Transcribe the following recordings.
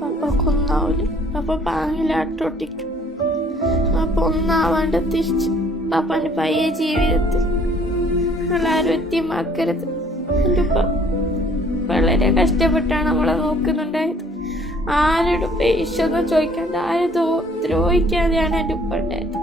പപ്പ ഒന്നാവില്ല പപ്പ പാങ്ങിലാട്ടോട്ടിക്കും അപ്പൊ ഒന്നാവാണ്ട് തിരിച്ച് പാപ്പാന്റെ പയ്യ ജീവിതത്തിൽ. എല്ലാരും എത്തിയമാക്കരുത് എന്റെ ഉപ്പ വളരെ കഷ്ടപ്പെട്ടാണ് നമ്മളെ നോക്കുന്നുണ്ടായത്. ആരോടും പേശൊന്നും ചോദിക്കാണ്ട് ആരും ദ്രോ- ദ്രോഹിക്കാതെയാണ് എന്റെ ഉപ്പ ഉണ്ടായത്.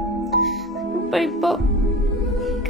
ഉപ്പ ഇപ്പൊ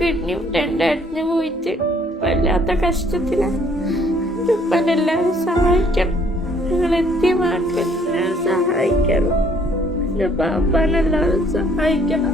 കിഡ്നി രണ്ടടിഞ്ഞു പോയിട്ട് വല്ലാത്ത കഷ്ടത്തിലാണ് എല്ലാവരും സഹായിക്കണം. നിങ്ങൾ എത്തിയമാക്കാൻ സഹായിക്കണം. എന്റെ പാപ്പാനെല്ലാവരും സഹായിക്കണം.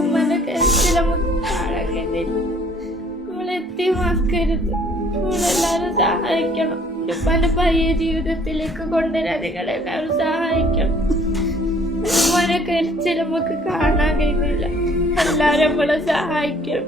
ഉമ്മനെ കരുത്തിൽ നമുക്ക് എത്തിയമാക്കരുത് സഹായിക്കണം. എന്റെ ഉപ്പാന്റെ പയ്യ ജീവിതത്തിലേക്ക് കൊണ്ടുവരാൻ നിങ്ങളെല്ലാവരും സഹായിക്കണം. കരുത്തിൽ നമുക്ക് കാണാൻ കഴിയുന്നില്ല. എല്ലാരും നമ്മളെ സഹായിക്കണം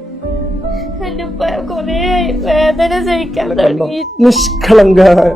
ഉപ്പ കുറേ വേദന സഹിക്കാൻ തുടങ്ങി. നിഷ്കളങ്കായ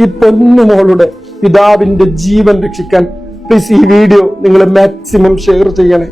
ഈ പൊന്നുമോളുടെ പിതാവിന്റെ ജീവൻ രക്ഷിക്കാൻ പ്ലീസ് ഈ വീഡിയോ നിങ്ങൾ മാക്സിമം ഷെയർ ചെയ്യണേ.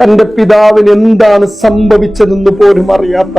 തന്റെ പിതാവിന് എന്താണ് സംഭവിച്ചതെന്ന് പോലും അറിയാത്ത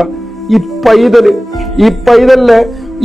ഈ പൈതൽ ഈ പൈതലിനെ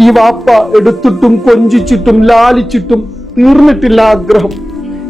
ഈ വാപ്പ എടുത്തിട്ടും കൊഞ്ചിച്ചിട്ടും ലാലിച്ചിട്ടും തീർന്നിട്ടില്ല ആഗ്രഹം.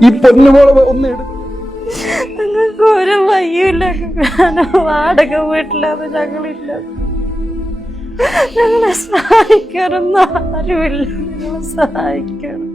ഈ പൊന്നുമോളെ ഒന്ന് എടുത്ത് ഞങ്ങൾക്ക് ഒരു വയ്യൂല്ല വാടക വീട്ടിലാണ് ഞങ്ങളില്ല. ഞങ്ങളെ സഹായിക്കാനൊന്നും ആരുമില്ല. സഹായിക്കണം.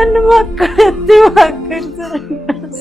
എന്റെ മക്കളെ എത്തി മക്കരുത്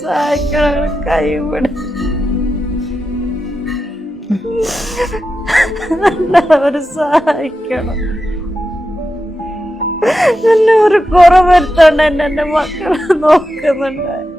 സഹായിക്കണം ഞങ്ങളെ കൈവിടെ. എല്ലാവരും സഹായിക്കണം. എന്നെ ഒരു കുറവ് വരുത്തോണ്ട് എന്നെ എന്റെ മക്കളെ നോക്കുന്നുണ്ട്.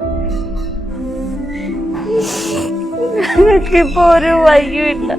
ഞങ്ങൾക്കിപ്പോ ഒരു വഴിയുമില്ല.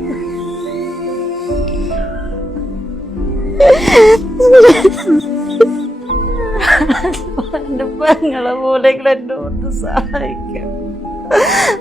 എന്റെ പെങ്ങളെ പോലെങ്കിലും എന്നെ ഒന്ന് സഹായിക്കണം.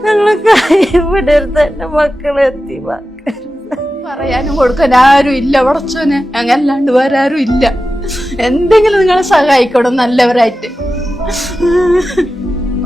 ഞങ്ങളെ കൈവിടരുത് എന്റെ മക്കളെ എത്തി പറയാനും കൊടുക്കാൻ ആരും ഇല്ല ഉടച്ചോനെ അങ്ങല്ലാണ്ട് വേറെ ആരും ഇല്ല. എന്തെങ്കിലും നിങ്ങളെ സഹായിക്കണം നല്ലവരായിട്ട്.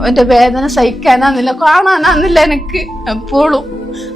എന്റെ വേദന സഹിക്കാനാന്നില്ല കാണാനാന്നില്ല എനിക്ക്. എപ്പോഴും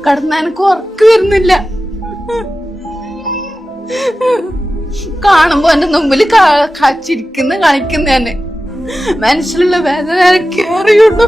കടന്ന എനിക്ക് ഉറക്ക് വരുന്നില്ല. കാണുമ്പോ എന്റെ മുമ്പിൽ കാച്ചിരിക്കുന്ന കാണിക്കുന്ന തന്നെ മനസ്സിലുള്ള വേദന എനിക്ക് അറിയുള്ളൂ.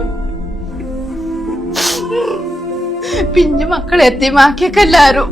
പിഞ്ഞു മക്കളെ എത്തിമാക്കിയൊക്കെ എല്ലാരും.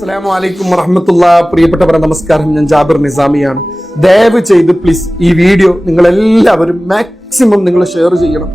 അസ്സലാമു വലൈക്കും വറഹമത്തുള്ള പ്രിയപ്പെട്ടവരെ നമസ്കാരം. ഞാൻ ജാബിർ നിസാമിയാണ്. ദയവ് ചെയ്ത് പ്ലീസ് ഈ വീഡിയോ നിങ്ങൾ എല്ലാവരും മാക്സിമം നിങ്ങൾ ഷെയർ ചെയ്യണം.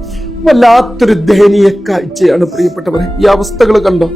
വല്ലാത്തൊരു ദയനീയ കാഴ്ചയാണ് പ്രിയപ്പെട്ടവരെ. ഈ അവസ്ഥകൾ കണ്ടോ?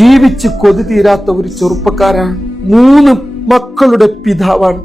ജീവിച്ച് കൊതി തീരാത്ത ഒരു ചെറുപ്പക്കാരാണ്. മൂന്ന് മക്കളുടെ പിതാവാണ്.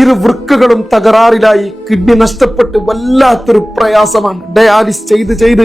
ഇരു വൃക്കകളും തകരാറിലായി കിഡ്നി നഷ്ടപ്പെട്ട് വല്ലാത്തൊരു പ്രയാസമാണ്. ഡയാലിസ് ചെയ്ത് ചെയ്ത്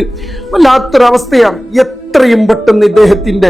വല്ലാത്തൊരവസ്ഥയാണ്. എത്രയും പെട്ടെന്ന് ഇദ്ദേഹത്തിന്റെ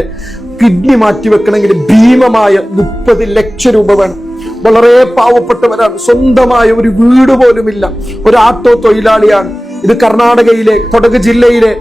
കിഡ്നി മാറ്റി മാറ്റിവെക്കണമെങ്കിൽ ഭീമമായ മുപ്പത് ലക്ഷം രൂപ വേണം. വളരെ പാവപ്പെട്ടവരാണ്. സ്വന്തമായ ഒരു വീട് പോലുമില്ല. ഒരു ആട്ടോ തൊഴിലാളിയാണ്. ഇത് കർണാടകയിലെ കൊടക് ജില്ലയിലെ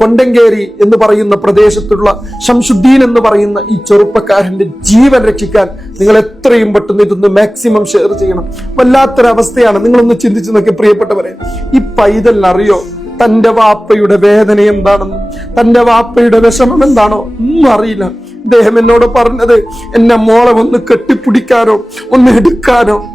കൊണ്ടങ്കേരി എന്ന് പറയുന്ന പ്രദേശത്തുള്ള ശംസുദ്ദീൻ എന്ന് പറയുന്ന ഈ ചെറുപ്പക്കാരന്റെ ജീവൻ രക്ഷിക്കാൻ നിങ്ങൾ എത്രയും പെട്ടെന്ന് ഇതൊന്ന് മാക്സിമം ഷെയർ ചെയ്യണം. വല്ലാത്തൊരവസ്ഥയാണ്. നിങ്ങളൊന്ന് ചിന്തിച്ചു നോക്കി പ്രിയപ്പെട്ടവരെ. ഈ പൈതലിന് അറിയോ? തന്റെ വാപ്പയുടെ വേദന എന്താണെന്നും തന്റെ വാപ്പയുടെ വിഷമം എന്താണോ ഒന്നും അറിയില്ല. അദ്ദേഹം എന്നോട് പറഞ്ഞത് എന്നെ മോളെ ഒന്ന് കെട്ടിപ്പിടിക്കാനോ ഒന്ന് എടുക്കാനോ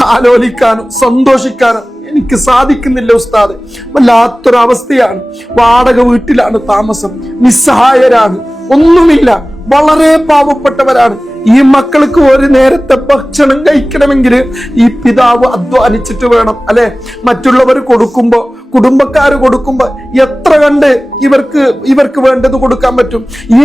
താലോലിക്കാനോ സന്തോഷിക്കാനോ എനിക്ക് സാധിക്കുന്നില്ല ഉസ്താദ്. വല്ലാത്തൊരവസ്ഥയാണ്. വാടക വീട്ടിലാണ് താമസം. നിസ്സഹായരാണ്. ഒന്നുമില്ല. വളരെ പാവപ്പെട്ടവരാണ്. ഈ മക്കൾക്ക് ഒരു നേരത്തെ ഭക്ഷണം കഴിക്കണമെങ്കിൽ ഈ പിതാവ് അധ്വാനിച്ചിട്ട് വേണം അല്ലെ? മറ്റുള്ളവർ കൊടുക്കുമ്പോൾ കുടുംബക്കാർ കൊടുക്കുമ്പോൾ എത്ര കണ്ട് ഇവർക്ക് ഇവർക്ക് വേണ്ടത് കൊടുക്കാൻ പറ്റും? ഈ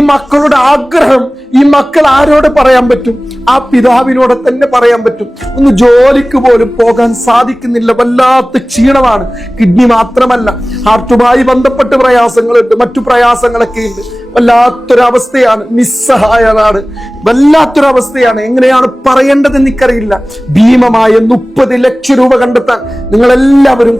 മക്കളുടെ ആഗ്രഹം ഈ മക്കൾ ആരോട് പറയാൻ പറ്റും? ആ പിതാവിനോട് തന്നെ പറയാൻ പറ്റും. ഒന്ന് ജോലിക്ക് പോലും പോകാൻ സാധിക്കുന്നില്ല. വല്ലാത്ത ക്ഷീണമാണ്. കിഡ്നി മാത്രമല്ല. ഹാർട്ടുമായി ബന്ധപ്പെട്ട് പ്രയാസങ്ങളുണ്ട്. മറ്റു പ്രയാസങ്ങളൊക്കെ ഉണ്ട് വല്ലാത്തൊരവസ്ഥയാണ്. നിസ്സഹായനാണ് വല്ലാത്തൊരു അവസ്ഥയാണ് എങ്ങനെയാണ് പറയേണ്ടത് എനിക്കറിയില്ല. ഭീമമായ മുപ്പത് ലക്ഷം രൂപ കണ്ടെത്താൻ നിങ്ങൾ എല്ലാവരും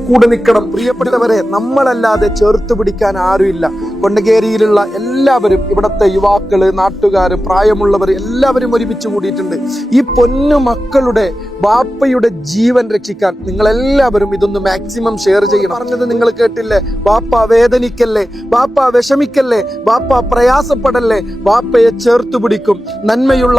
കൂടെ നിൽക്കണം. പ്രിയപ്പെട്ടവരെ നമ്മളല്ലാതെ ചേർത്ത് പിടിക്കാൻ ആരുമില്ല. കൊണ്ടകേരിയിലുള്ള എല്ലാവരും ഇവിടുത്തെ യുവാക്കൾ നാട്ടുകാര് പ്രായമുള്ളവർ എല്ലാവരും ഒരുമിച്ച് കൂടിയിട്ടുണ്ട്. ഈ പൊന്നു മക്കളുടെ ബാപ്പയുടെ ജീവൻ രക്ഷിക്കാൻ നിങ്ങൾ എല്ലാവരും ഇതൊന്ന് മാക്സിമം ഷെയർ ചെയ്യണം. പറഞ്ഞത് നിങ്ങൾ കേട്ടില്ലേ? ബാപ്പ വേദനിക്കല്ലേ? ബാപ്പ വിഷമിക്കല്ലേ? ബാപ്പ പ്രയാസപ്പെടല്ലേ? ബാപ്പയെ ചേർത്ത് പിടിക്കും. നന്മയുള്ള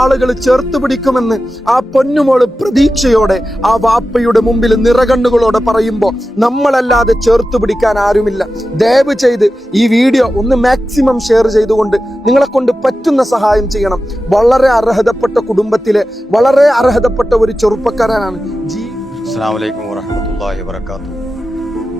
ആളുകൾ ചേർത്ത് പിടിക്കുമെന്ന് ആ പൊന്നുമോൾ പ്രതീക്ഷയോടെ ആ വാപ്പയുടെ മുമ്പിൽ നിറകണ്ണുകളോടെ പറയുമ്പോൾ നമ്മളല്ലാതെ ചേർത്ത് പിടിക്കാൻ ആരുമില്ല. ദയവ് ചെയ്ത് ഈ വീഡിയോ ഒന്ന് മാക്സിമം ഷെയർ ചെയ്തുകൊണ്ട് നിങ്ങളെ കൊണ്ട് പറ്റുന്ന സഹായം ചെയ്യണം. വളരെ അർഹതപ്പെട്ട കുടുംബത്തിലെ വളരെ അർഹതപ്പെട്ട ഒരു ചെറുപ്പക്കാരനാണ്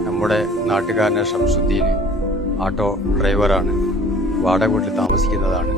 നമ്മുടെ നാട്ടുകാരനെ ഷംസുദ്ദീൻ ആട്ടോ ഡ്രൈവറാണ്. വാടക വീട്ടിൽ താമസിക്കുന്നതാണ്.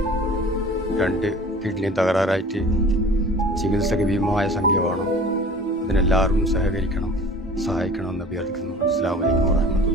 രണ്ട് കിഡ്നി തകരാറായിട്ട് ചികിത്സയ്ക്ക് ഭീമമായ സംഖ്യ വേണം. അതിനെല്ലാവരും സഹകരിക്കണം സഹായിക്കണമെന്ന് അഭ്യർത്ഥിക്കുന്നു. അസ്സാം വലൈക്കും വബർക്കാത്തു